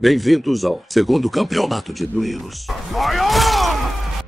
Bem-vindos ao segundo campeonato de duelos.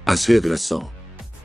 As regras são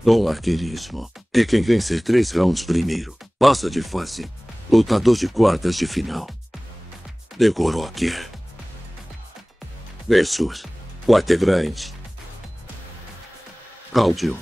no arqueirismo. E quem vencer três rounds primeiro passa de fase. Lutador de quartas de final. Decorou aqui. Versus Quartegrande. Áudio.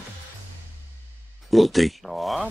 Voltei. Ó,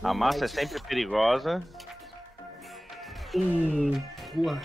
a massa é sempre perigosa. Hum, boa.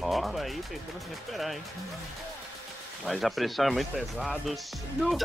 Ó. Aí tentando se recuperar, hein? Mas a pressão é muito. pesados. Não.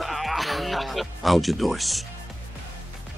Áudio 2.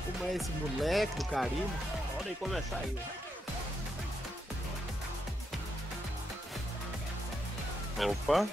Como é esse moleque do? Podem começar aí. Opa,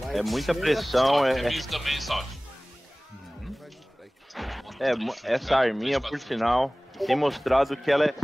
Vai, é muita pressão. É, também, Salve. é, essa arminha, por sinal, tem mostrado que ela é.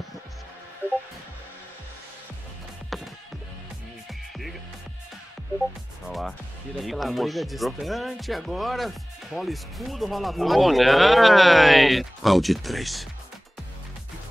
Olha lá. Tira Nico aquela briga mostrou. distante, agora rola escudo, rola faca. Oh, nice! Áudio 3.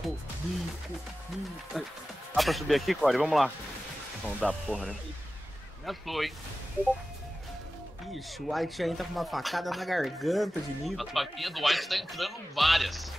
Nico, Nico, Nico. Dá pra subir aqui, Corey? Vamos lá. Não dá porra, né? Já foi. Ixi, o White ainda tá com uma facada na garganta de Nico. A faquinha do White tá entrando várias.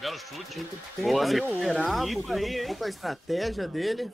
Belo chute. Nico tenta Boa, recuperar, mudando aí, um hein? pouco a estratégia dele.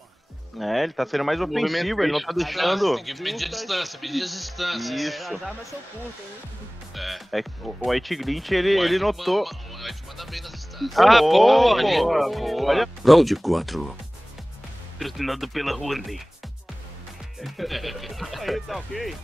É, ele tá sendo mais ofensivo, ele não tá deixando. Tem que medir a distância, medir as distâncias. Isso. É, as armas são curtas, né? É, que o o White Glint, ele, ele notou. manda- O White manda bem nas distâncias. Ah, Boa, boa, boa. Olha, Áudio 4. Patrocinado pela Rony. Aí, tá ok?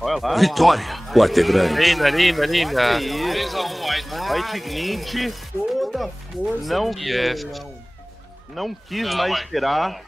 olha lá. Vitória. Quartegrande. Linda, linda, linda. Aí, 3x1 White. White Glint Toda a força Não- Yes. não quis Não, mais esperar.